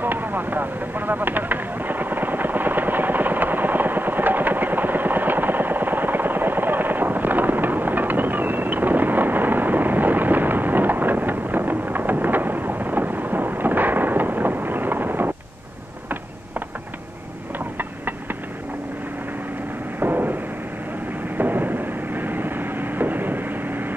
dos, uno más grande. Temporada pasada.